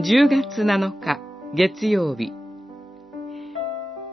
10月7日月曜日。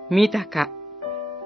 見たか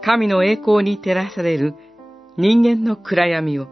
神の栄光に照らされる人間の暗闇を。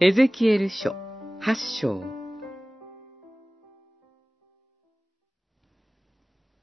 エゼキエル書8章。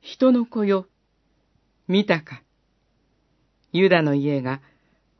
人の子よ見たか。ユダの家が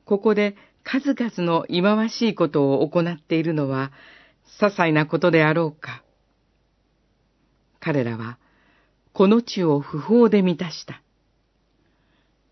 ここで数々の忌まわしいことを行っているのは些細なことであろうか。彼らはこの地を不法で満たした。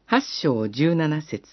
八章十七節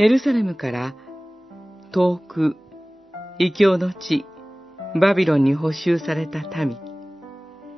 エルサレムから遠く異教の地バビロンに補修された民。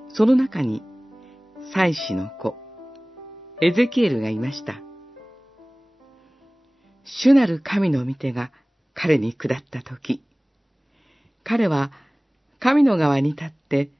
その中に祭司の子エゼキエルがいました。主なる神の御手が彼に下ったとき、彼は神の側に立って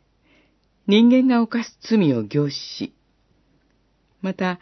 人間が犯す罪を凝視し、また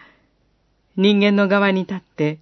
人間の側に立って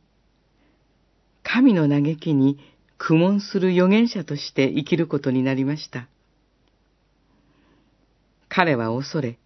神の嘆きに苦悶する預言者として生きることになりました。彼は恐れ、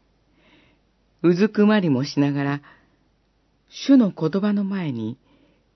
うずくまりもしながら主の言葉の前に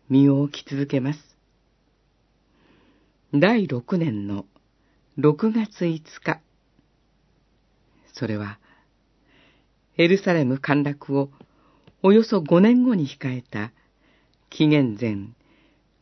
身を置き続けます。第六年の六月五日。それは、エルサレム陥落をおよそ五年後に控えた紀元前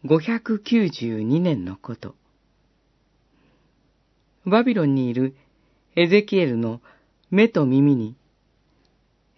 592年のこと。バビロンにいるエゼキエルの目と耳に、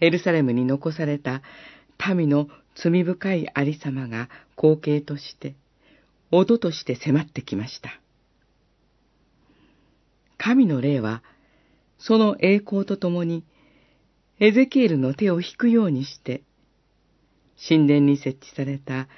エルサレムに残された民の罪深いありさまが光景として、音として迫ってきました。神の霊は、その栄光とともに、エゼキエルの手を引くようにして、神殿に設置された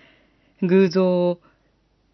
偶像を、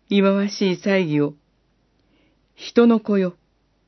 忌まわしい祭儀を、人の子よ、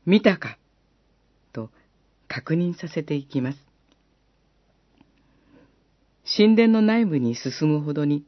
見たか、と確認させていきます。神殿の内部に進むほどに、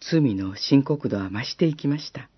罪の深刻度は増していきました。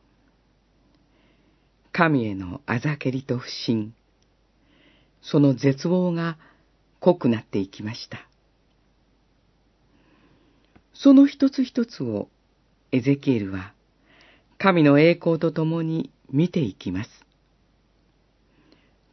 神へのあざけりと不信、その絶望が濃くなっていきました。その一つ一つをエゼキエルは神の栄光とともに見ていきます。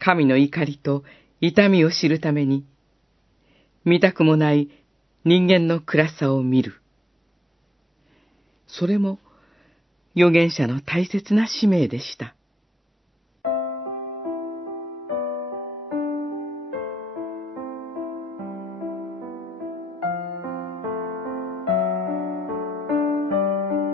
神の怒りと痛みを知るために、見たくもない人間の暗さを見る。それも預言者の大切な使命でした。